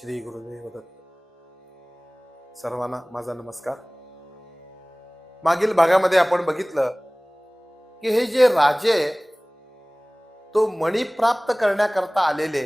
श्री गुरुदेव दत्त सर्वांना माझा नमस्कार. मागील भागामध्ये आपण बघितलं की हे जे राजे तो मणी प्राप्त करण्याकरता आलेले.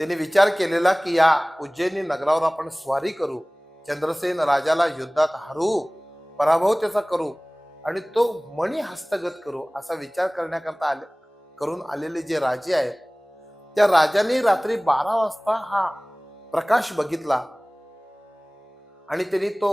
त्यांनी विचार केलेला की या उज्जैनी नगरावर आपण स्वारी करू. चंद्रसेन राजाला युद्धात हरू पराभव त्याचा करू आणि तो मणी हस्तगत करू असा विचार करण्याकरता आले करून आलेले जे राजे आहेत त्या राजाने रात्री बारा वाजता हा प्रकाश बघितला आणि त्यांनी तो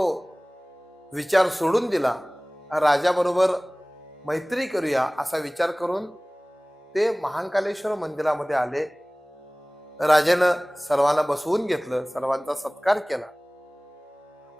विचार सोडून दिला राजाबरोबर मैत्री करूया असा विचार करून ते महांकालेश्वर मंदिरामध्ये आले. राजानं सर्वांना बसवून घेतलं सर्वांचा सत्कार केला.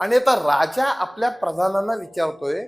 आणि आता राजा आपल्या प्रधानांना विचारतोय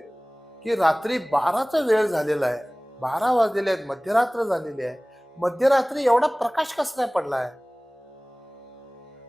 की रात्री बाराचा वेळ झालेला आहे बारा वाजलेले आहेत मध्यरात्र झालेली आहे. मध्यरात्री एवढा प्रकाश कसा काय पडला आहे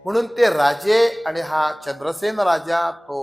म्हणून ते राजे आणि हा चंद्रसेन राजा तो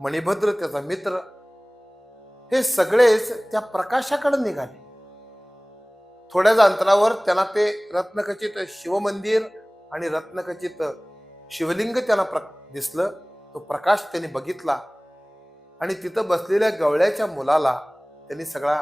मणिभद्र त्याचा मित्र हे सगळेच त्या प्रकाशाकडे निघाले. थोड्याच अंतरावर त्यांना ते रत्नखचित शिवमंदिर आणि रत्नखचित शिवलिंग त्याला प्र दिसलं. तो प्रकाश त्यांनी बघितला आणि तिथं बसलेल्या गवळ्याच्या मुलाला त्यांनी सगळा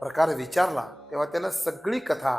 प्रकार विचारला. तेव्हा त्यानं सगळी कथा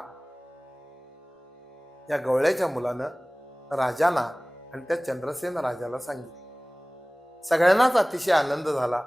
या गवळ्याच्या मुलानं राजाला आणि त्या चंद्रसेन राजाला सांगितले. सगळ्यांनाच अतिशय आनंद झाला.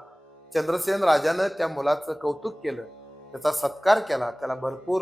चंद्रसेन राजानं त्या मुलाचं कौतुक केलं. त्याचा सत्कार केला. त्याला भरपूर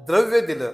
द्रव्य दिलं.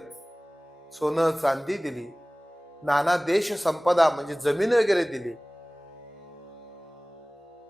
सोनं चांदी दिली. नाना देश संपदा म्हणजे जमीन वगैरे दिली.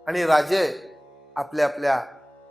आणि राजे आपल्या आपल्या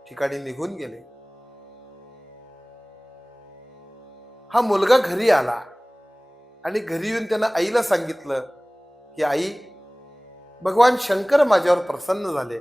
ठिकाणी निघून गेले. हा मुलगा घरी आला. आणि घरी येऊन त्यानं आईला सांगितलं की आई भगवान शंकर माझ्यावर प्रसन्न झाले.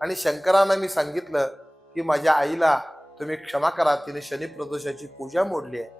आणि शंकरांना मी सांगितलं की माझ्या आईला तुम्ही क्षमा करा तिने शनी प्रदोषाची पूजा मोडली आहे.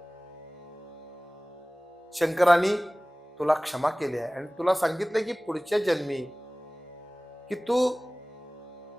शंकरांनी तुला क्षमा केली आहे. आणि तुला सांगितलं की पुढच्या जन्मी की तू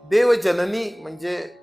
देवजननी म्हणजे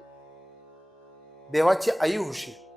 देवाची आई होशील.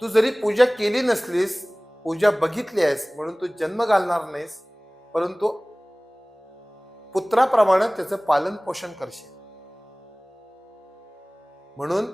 तू जरी पूजा केली नसलीस पूजा बघितली आहेस म्हणून तू जन्म घालणार नाहीस परंतु पुत्राप्रमाणे त्याचं पालन पोषण करशील. म्हणून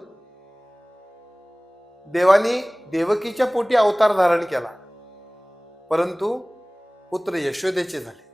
देवानी देवकीच्या पोटी अवतार धारण केला परंतु पुत्र यशोदेचे झाले.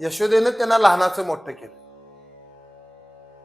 यशोदेनं त्यांना लहानाचं मोठं केलं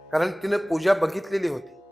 कारण तिनं पूजा बघितलेली होती.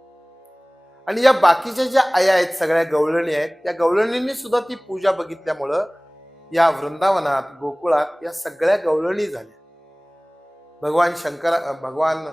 आणि या बाकीच्या ज्या आया आहेत सगळ्या गवळणी आहेत त्या गवळणींनी सुद्धा ती पूजा बघितल्यामुळं या वृंदावनात गोकुळात या सगळ्या गवळणी झाल्या. भगवान शंकर भगवान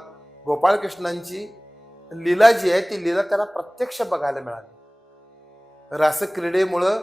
गोपाळकृष्णांची लीला जी आहे ती लीला त्यांना प्रत्यक्ष बघायला मिळाली. रासक्रीडेमुळं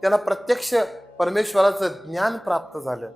त्यांना प्रत्यक्ष परमेश्वराचं ज्ञान प्राप्त झालं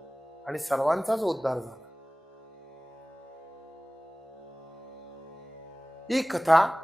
आणि सर्वांचाच उद्धार झाला. ही कथा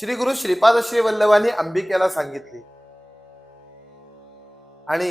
श्री गुरु श्रीपाद श्री वल्लभाने अंबिकेला सांगितली. आणि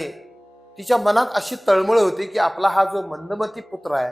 तिच्या मनात अशी तळमळ होती की आपला हा जो मंदमती पुत्र आहे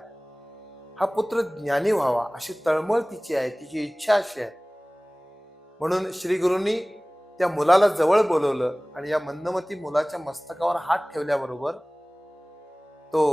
हा पुत्र ज्ञानी व्हावा अशी तळमळ तिची आहे तिची इच्छा अशी आहे. म्हणून श्री गुरुंनी त्या मुलाला जवळ बोलवलं आणि या मंदमती मुलाच्या मस्तकावर हात ठेवल्याबरोबर तो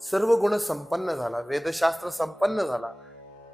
सर्व गुण संपन्न झाला वेदशास्त्र संपन्न झाला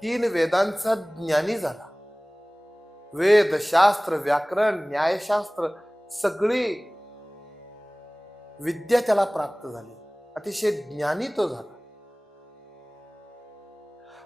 तीन वेदांचा ज्ञानी झाला. वेदशास्त्र व्याकरण न्यायशास्त्र सगळी विद्या त्याला प्राप्त झाली. अतिशय ज्ञानी तो झाला.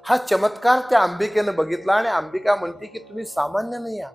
हा चमत्कार त्या अंबिकेनं बघितला आणि अंबिका म्हणते की तुम्ही सामान्य नाही आहात.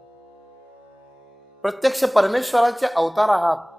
प्रत्यक्ष परमेश्वराचे अवतार आहात.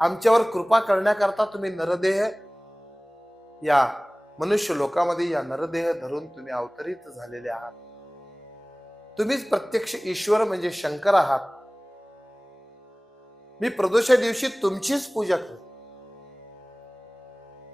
आमच्यावर कृपा करण्याकरता तुम्ही नरदेह या मनुष्य लोकामध्ये या नरदेह धरून तुम्ही अवतरित झालेले आहात. तुम्हीच प्रत्यक्ष ईश्वर म्हणजे शंकर आहात. मी प्रदोषा दिवशी तुमचीच पूजा करू.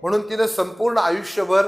म्हणून तिनं संपूर्ण आयुष्यभर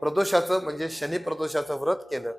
प्रदोषाचं म्हणजे शनी प्रदोषाचं व्रत केलं.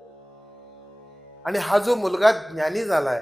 आणि हा जो मुलगा ज्ञानी झालाय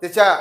त्याच्या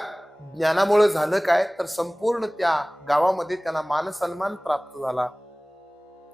ज्ञानामुळे झालं काय? तर संपूर्ण त्या गावामध्ये त्यांना मानसन्मान प्राप्त झाला.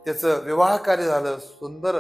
त्याचं विवाह कार्य झालं सुंदर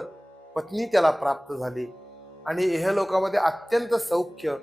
पत्नी त्याला प्राप्त झाली. आणि लोकामध्ये अत्यंत सौख्य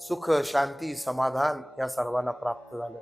सुख शांती समाधान या सर्वांना प्राप्त झालं.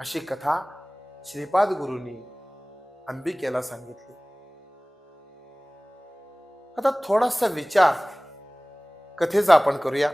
अशी कथा श्रीपाद गुरुंनी अंबिकेला सांगितली. आता थोडासा विचार कथेचा आपण करूया.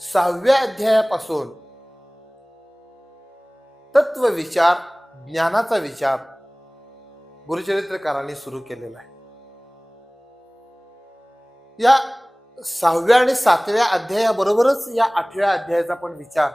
सहाव्या अध्यायापासून तत्व विचार ज्ञानाचा विचार गुरुचरित्रकारांनी सुरू केलेला आहे. या सहाव्या आणि सातव्या अध्यायाबरोबरच या आठव्या अध्यायाचा पण विचार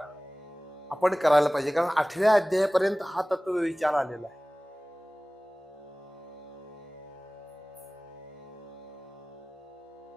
आपण करायला पाहिजे. कारण आठव्या अध्यायापर्यंत हा तत्व विचार आलेला आहे.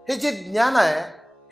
हे जे ज्ञान आहे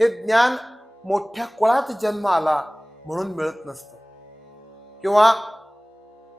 हे ज्ञान मोठ्या कुळात जन्म आला म्हणून मिळत नसतं. किंवा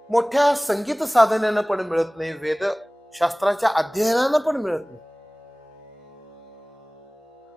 मोठ्या संगीत साधनेनं पण मिळत नाही वेद शास्त्राच्या अध्ययनानं पण मिळत नाही.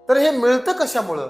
तर हे मिळतं कशामुळं?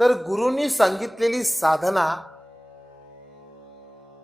तर गुरुंनी सांगितलेली साधना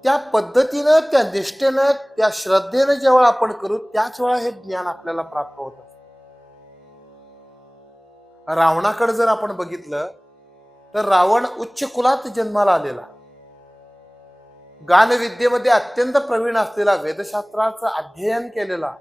त्या पद्धतीनं त्या निष्ठेनं त्या श्रद्धेनं जेव्हा आपण करू त्याच वेळा हे ज्ञान आपल्याला प्राप्त होत रावणाकडे जर आपण बघितलं तर रावण उच्च कुलात जन्माला आलेला. गानविद्येमध्ये अत्यंत प्रवीण असलेला वेदशास्त्राचं अध्ययन केलेला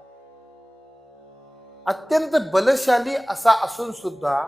अत्यंत बलशाली असा असून सुद्धा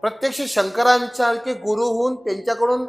प्रत्यक्ष शंकरांसारखे गुरु होऊन त्यांच्याकडून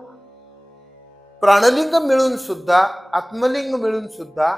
प्राणलिंग मिळून सुद्धा आत्मलिंग मिळून सुद्धा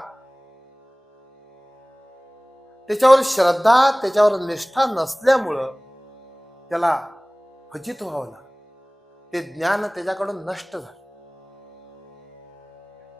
त्याच्यावर श्रद्धा त्याच्यावर निष्ठा नसल्यामुळं त्याला फजित व्हावं लागलं. ते ज्ञान त्याच्याकडून नष्ट झालं.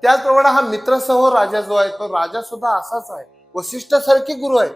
त्याचप्रमाणे हा मित्रसह राजा जो आहे तो राजा सुद्धा असाच आहे. वशिष्ठासारखे गुरु आहेत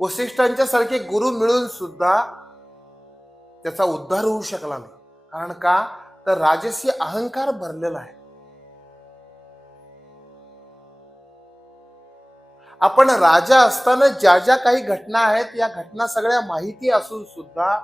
वशिष्ठांच्या सारखे गुरु मिळून सुद्धा त्याचा उद्धार होऊ शकला नाही. कारण का? तर राजसी अहंकार भरलेला आहे. आपण राजा असताना ज्या ज्या काही घटना आहेत या घटना सगळ्या माहिती असून सुद्धा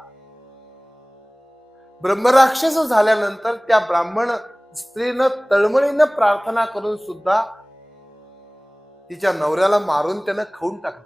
ब्रह्मराक्षस झाल्यानंतर त्या ब्राह्मण स्त्रीनं तळमळीनं प्रार्थना करून सुद्धा तिच्या नवऱ्याला मारून त्यानं खाऊन टाकलं.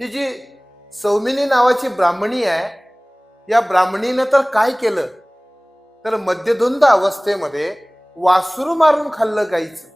ही जी सौमिनी नावाची ब्राह्मणी आहे या ब्राह्मणीनं तर काय केलं? तर मध्यधुंद अवस्थेमध्ये वासरू मारून खाल्लं गाईचं.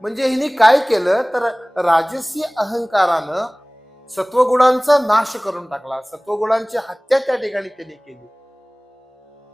म्हणजे हिने काय केलं? तर राजसी अहंकारानं सत्वगुणांचा नाश करून टाकला. सत्वगुणांची हत्या त्या ठिकाणी त्यांनी केली.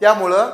त्यामुळं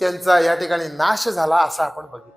त्यांचा या ठिकाणी नाश झाला असं आपण बघितलं.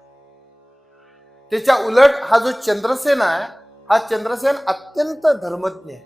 त्याच्या उलट हा जो चंद्रसेन आहे हा चंद्रसेन अत्यंत धर्मज्ञ आहे.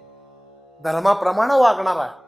धर्माप्रमाणे वागणारा आहे.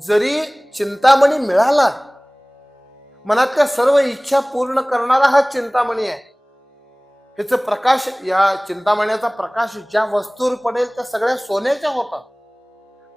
जरी चिंतामणी मिळाला मनातल्या सर्व इच्छा पूर्ण करणारा हा चिंतामणी आहे. ह्याचं प्रकाश या चिंतामण्याचा प्रकाश ज्या वस्तूवर पडेल त्या सगळ्या सोन्याच्या होतात.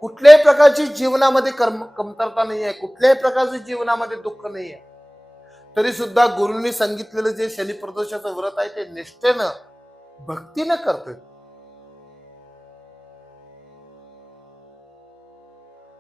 कुठल्याही प्रकारची जीवनामध्ये कर्म कमतरता नाही आहे कुठल्याही प्रकारचं जीवनामध्ये दुःख नाही आहे तरी सुद्धा गुरुंनी सांगितलेलं जे शनिप्रदोषाचं व्रत आहे ते निष्ठेनं भक्तीनं करतोय.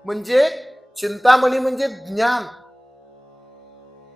म्हणजे चिंतामणी म्हणजे ज्ञान.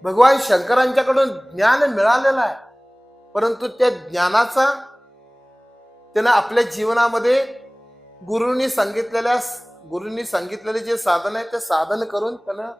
भगवान शंकरांच्याकडून ज्ञान मिळालेलं आहे. परंतु त्या ज्ञानाचा त्यानं आपल्या जीवनामध्ये गुरुंनी सांगितलेल्या गुरुंनी सांगितलेले जे साधन आहे ते साधन करून त्यानं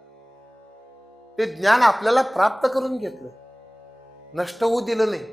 ते ज्ञान आपल्याला प्राप्त करून घेतलं. नष्ट होऊ दिलं नाही.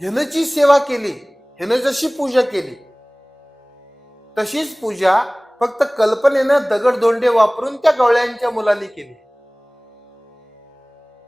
ह्यानं जी सेवा केली ह्यानं जशी पूजा केली तशीच पूजा फक्त कल्पनेनं दगडधोंडे वापरून त्या गवळ्यांच्या मुलांनी केली.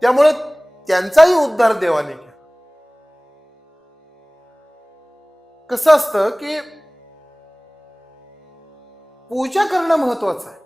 त्यामुळे त्यांचाही उद्धार देवाने केला. कसं असतं की पूजा करणं महत्वाचं आहे.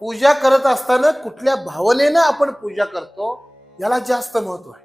पूजा करत असताना कुठल्या भावनेनं आपण पूजा करतो याला जास्त महत्त्व आहे.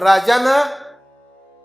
राजानं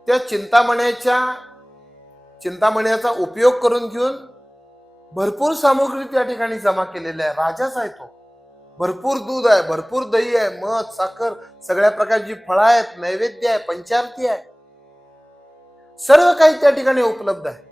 त्या चिंतामण्याच्या चिंतामण्याचा उपयोग करून घेऊन भरपूर सामुग्री त्या ठिकाणी जमा केलेल्या आहे. राजाच आहे तो. भरपूर दूध आहे भरपूर दही आहे मध साखर सगळ्या प्रकारची फळं आहेत नैवेद्य आहे पंचारती आहे. सर्व काही त्या ठिकाणी उपलब्ध आहे.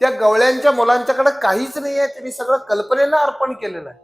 त्या गवळ्यांच्या मुलांच्याकडे काहीच नाही आहे त्यांनी सगळं कल्पनेला अर्पण केलेलं आहे.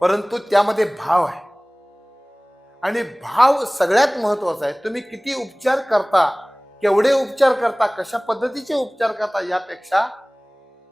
परंतु त्यामध्ये भाव आहे. आणि भाव सगळ्यात महत्त्वाचा आहे. तुम्ही किती उपचार करता केवढे उपचार करता कशा पद्धतीचे उपचार करता यापेक्षा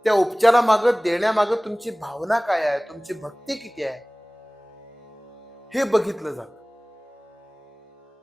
त्या उपचारामागं देण्यामागं तुमची भावना काय आहे? तुमची भक्ती किती आहे? हे बघितलं जात.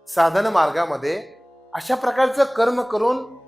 साधन मार्गामध्ये अशा प्रकारचं कर्म करून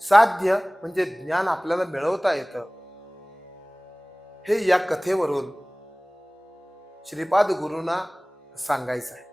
साध्य म्हणजे ज्ञान आपल्याला मिळवता येतं. हे या कथेवरून श्रीपाद गुरुंना सांगायचं आहे.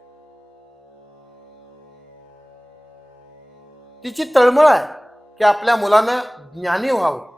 तिची तळमळ आहे की आपल्या मुलानं ज्ञानी व्हावं.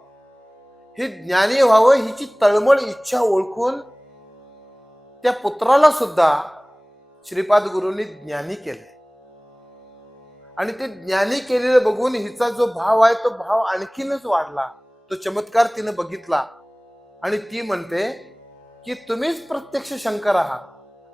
हे ज्ञानी व्हावं हिची तळमळ इच्छा ओळखून त्या पुत्राला सुद्धा श्रीपाद गुरूंनी ज्ञानी केले आणि ते ज्ञानी केलेलं बघून हिचा जो भाव आहे तो भाव आणखीनच वाढला. तो चमत्कार तिनं बघितला. आणि ती म्हणते की तुम्हीच प्रत्यक्ष शंकर आहात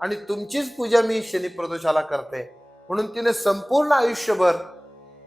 आणि तुमचीच पूजा मी शनी प्रदोषाला करते. म्हणून तिने संपूर्ण आयुष्यभर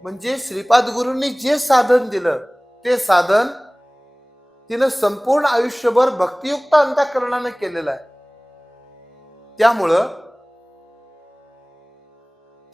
म्हणजे श्रीपाद गुरूंनी जे साधन दिलं ते साधन तिनं संपूर्ण आयुष्यभर भक्तियुक्त अंतकरणाने केलेलं आहे. त्यामुळं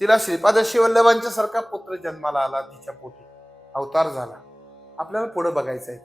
तिला श्रीपादशी वल्लभांच्या सारखा पुत्र जन्माला आला तिच्या पोटी अवतार झाला. आपल्याला पुढे बघायचं आहे.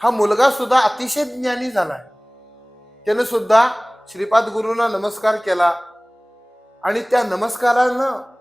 हा मुलगा सुद्धा अतिशय ज्ञानी झालाय त्यानं सुद्धा श्रीपाद गुरूंना नमस्कार केला आणि त्या नमस्कारानं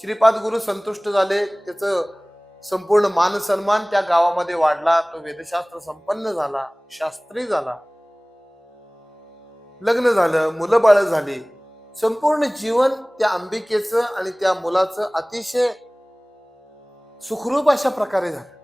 श्रीपाद गुरु संतुष्ट झाले. त्याचं संपूर्ण मान सन्मान त्या गावामध्ये वाढला. तो वेदशास्त्र संपन्न झाला शास्त्री झाला. लग्न झालं मुलं बाळ झाली. संपूर्ण जीवन त्या अंबिकेचं आणि त्या मुलाचं अतिशय सुखरूप अशा प्रकारे झालं.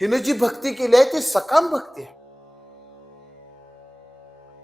हिनं जी भक्ती केली आहे ती सकाम भक्ती आहे.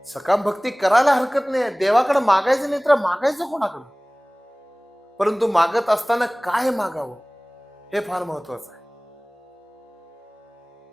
सकाम भक्ती करायला हरकत नाही. देवाकडे मागायचं नाही तर मागायचं कोणाकडे? परंतु मागत असताना काय मागावं? हे फार महत्वाचं आहे.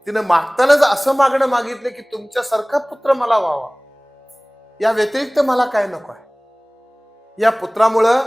तिनं मागतानाच असं मागणं मागितलं की तुमच्यासारखा पुत्र मला व्हावा. या व्यतिरिक्त मला काय नको आहे? या पुत्रामुळं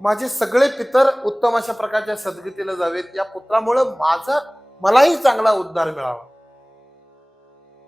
माझे सगळे पितर उत्तम अशा प्रकारच्या सद्गतीला जावेत. या पुत्रामुळं माझा मलाही चांगला उद्धार मिळावा.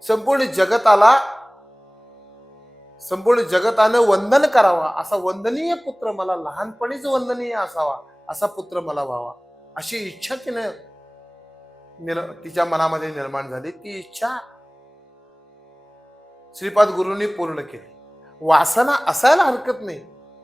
संपूर्ण जगताला संपूर्ण जगतानं वंदन करावा. असा वंदनीय पुत्र मला लहानपणीच वंदनीय असावा असा पुत्र मला व्हावा. अशी इच्छा तिनं निर- तिच्या मनामध्ये निर्माण झाली. ती इच्छा श्रीपाद गुरुंनी पूर्ण केली. वासना असायला हरकत नाही.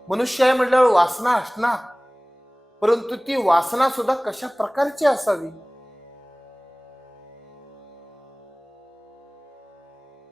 मनुष्य आहे म्हटल्यावर वासना असणार. परंतु ती वासना सुद्धा कशा प्रकारची असावी?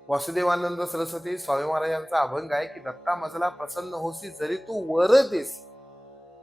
वासुदेवानंद सरस्वती स्वामी महाराजांचा अभंग आहे की दत्ता मजला प्रसन्न होसी जरी तू वर देस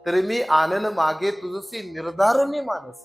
तरी मी आनंद मागे तुझसी निर्धारणी मानस.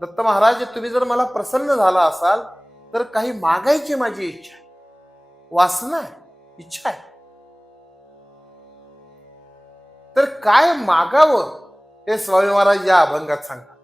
दत्त महाराज तुम्ही जर मला प्रसन्न झाला असाल तर काही मागायची माझी इच्छा आहे. वासना आहे इच्छा आहे. तर काय मागावं हे स्वामी महाराज या अभंगात सांगा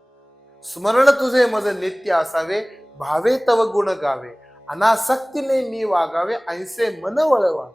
स्मरण तुझे मज नित्य असावे भावे तव गुण गावे. अनासक्तीने मी वागावे ऐसे मन वळवा.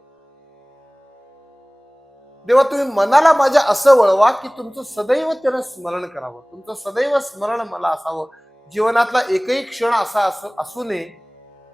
देवा तुम्ही मनाला माझ्या असं वळवा की तुमचं सदैव त्यानं स्मरण करावं. तुमचं सदैव स्मरण मला असावं. जीवनातला एकही क्षण असा असू नये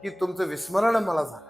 की तुमचं विस्मरण मला झालं.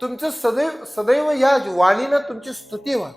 तुमचं सदैव सदैव या वाणीनं तुमची स्तुती व्हा.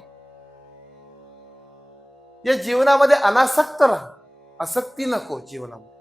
या जीवनामध्ये अनासक्त राहा. आसक्ती नको जीवनामध्ये.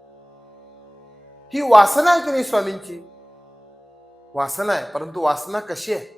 ही वासना आहे की नाही स्वामींची? वासना आहे परंतु वासना कशी आहे?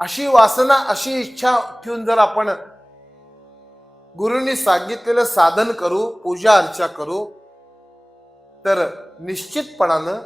अशी वासना अशी इच्छा ठेवून जर आपण गुरुंनी सांगितलेलं साधन करू पूजा अर्चा करू तर निश्चितपणानं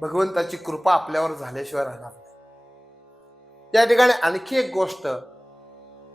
भगवंताची कृपा आपल्यावर झाल्याशिवाय राहणार नाही. या ठिकाणी आणखी एक गोष्ट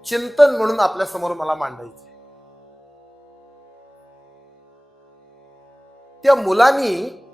चिंतन म्हणून आपल्यासमोर मला मांडायची त्या मुलांनी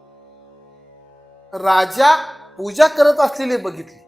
राजा पूजा करत असलेली बघितली.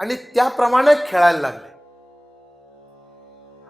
आणि त्याप्रमाणे खेळायला लागले.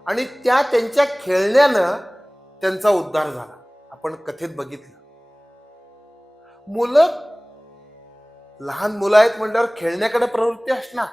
आणि त्या त्यांच्या खेळण्यानं त्यांचा उद्धार झाला. आपण कथेत बघितलं. मुलं लहान मुलं आहेत म्हटल्यावर खेळण्याकडे प्रवृत्ती असणार.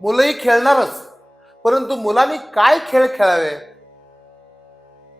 मुलंही खेळणारच. परंतु मुलांनी काय खेळ खेळावे?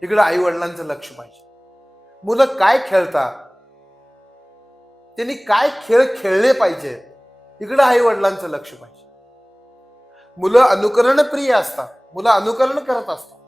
इकडे आई वडिलांचं लक्ष पाहिजे. मुलं काय खेळतात? त्यांनी काय खेळ खेळले पाहिजे? इकडं आई वडिलांचं लक्ष पाहिजे. मुलं अनुकरण प्रिय असतात. मुलं अनुकरण करत असतात.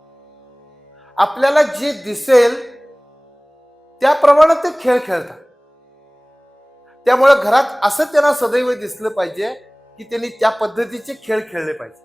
आपल्याला जे दिसेल त्याप्रमाणे ते खेळ खेळतात. त्यामुळे घरात असं त्यांना सदैव दिसलं पाहिजे की त्यांनी त्या पद्धतीचे खेळ खेळले पाहिजे.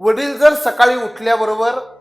वडील जर सकाळी उठल्याबरोबर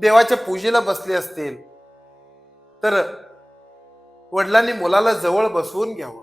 देवाच्या पूजेला बसले असतील तर वडिलांनी मुलाला जवळ बसवून घ्यावं.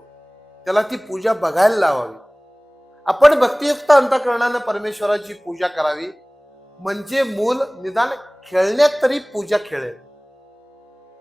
त्याला ती पूजा बघायला लावावी. आपण भक्तियुक्त अंतकरणानं परमेश्वराची पूजा करावी म्हणजे मूल निदान खेळण्यात तरी पूजा खेळेल.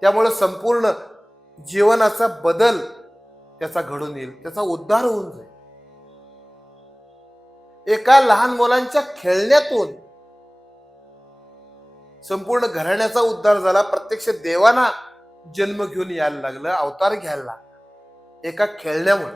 त्यामुळे संपूर्ण जीवनाचा बदल त्याचा घडून येईल त्याचा उद्धार होऊन जाईल. एका लहान मुलांच्या खेळण्यातून संपूर्ण घराण्याचा उद्धार झाला. प्रत्यक्ष देवाना जन्म घेऊन यायला लागलं अवतार घ्यायला लागला. एका खेळण्यामुळे.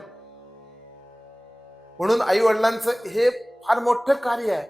म्हणून आई वडिलांचं हे फार मोठं कार्य आहे.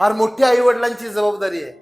फार मोठी आई वडिलांची जबाबदारी आहे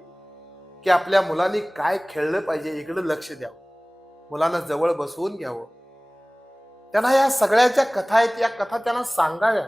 की आपल्या मुलांनी काय खेळलं पाहिजे इकडे लक्ष द्यावं. मुलांना जवळ बसवून घ्यावं. त्यांना या सगळ्या ज्या कथा आहेत या कथा त्यांना सांगाव्या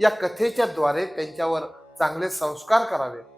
या कथेच्या द्वारे त्यांच्यावर चांगले संस्कार करावे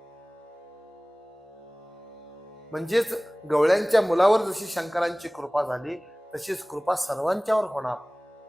म्हणजेच गवळ्यांच्या मुलावर जशी शंकरांची कृपा झाली तशीच कृपा सर्वांच्यावर होणार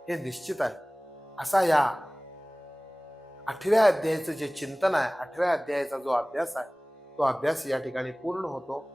हे निश्चित आहे. असा या आठव्या अध्यायाचं जे चिंतन आहे आठव्या अध्यायाचा जो अभ्यास आहे तो अभ्यास या ठिकाणी पूर्ण होतो.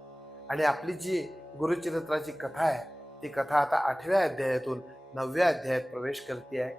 आणि आपली जी गुरुचरित्राची कथा आहे ती कथा आता आठव्या अध्यायातून नवव्या अध्यायात प्रवेश करते आहे.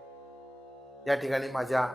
या ठिकाणी माझ्या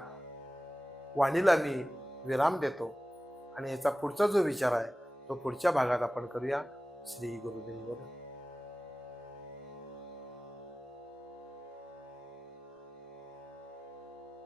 वाणीला मी विराम देतो. आणि याचा पुढचा जो विचार आहे तो पुढच्या भागात आपण करूया. श्री गुरुदेव